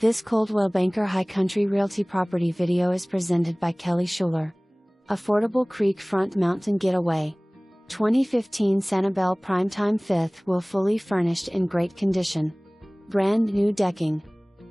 This Coldwell Banker High Country Realty property video is presented by Kelly Shuler. Affordable Creek Front Mountain Getaway. 2015 Sanibel Primetime 5th wheel fully furnished in great condition. Brand new decking.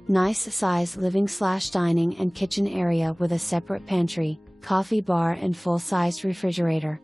Nice size living slash dining and kitchen area with a separate pantry, coffee bar and full sized refrigerator.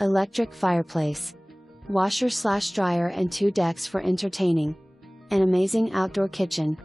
Electric fireplace. Washer slash dryer and two decks for entertaining. An amazing outdoor kitchen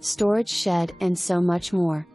storage shed, and so much more.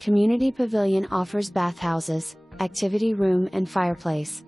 Community Pavilion offers bathhouses, activity room, and fireplace.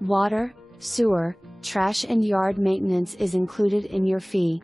Water, sewer, trash, and yard maintenance is included in your fee.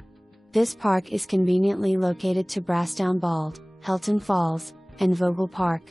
This park is conveniently located to Brasstown Bald, Helton Falls, and Vogel Park.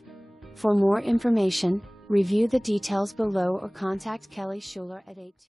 For more information, review the details below or contact Kelly Shuler at 8.